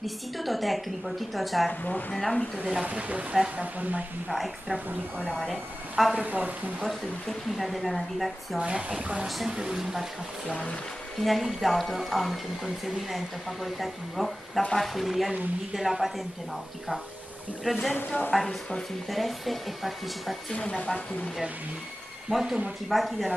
L'Istituto Tecnico Tito Acerbo, nell'ambito della propria offerta formativa extracurricolare, ha proposto un corso di tecnica della navigazione e conoscenza delle imbarcazioni, finalizzato anche un conseguimento facoltativo da parte degli alunni della patente nautica. Il progetto ha riscosso interesse e partecipazione da parte degli alunni, molto motivati dalla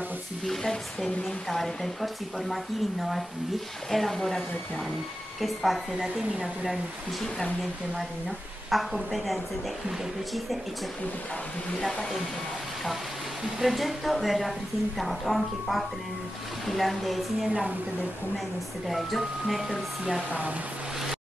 possibilità di sperimentare percorsi formativi innovativi e laboratoriali che spazia da temi naturalistici, l'ambiente marino, a competenze tecniche precise e certificabili, la patente nautica. Il progetto verrà presentato anche ai partner finlandesi nell'ambito del Cumenes Regio Network Sea Towns.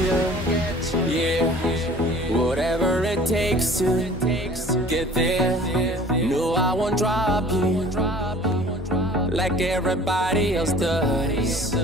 You, yeah. Whatever it takes to get there. No, I won't drop you like everybody else does.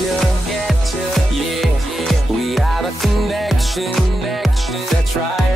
You. Yeah, we have a connection. That's right.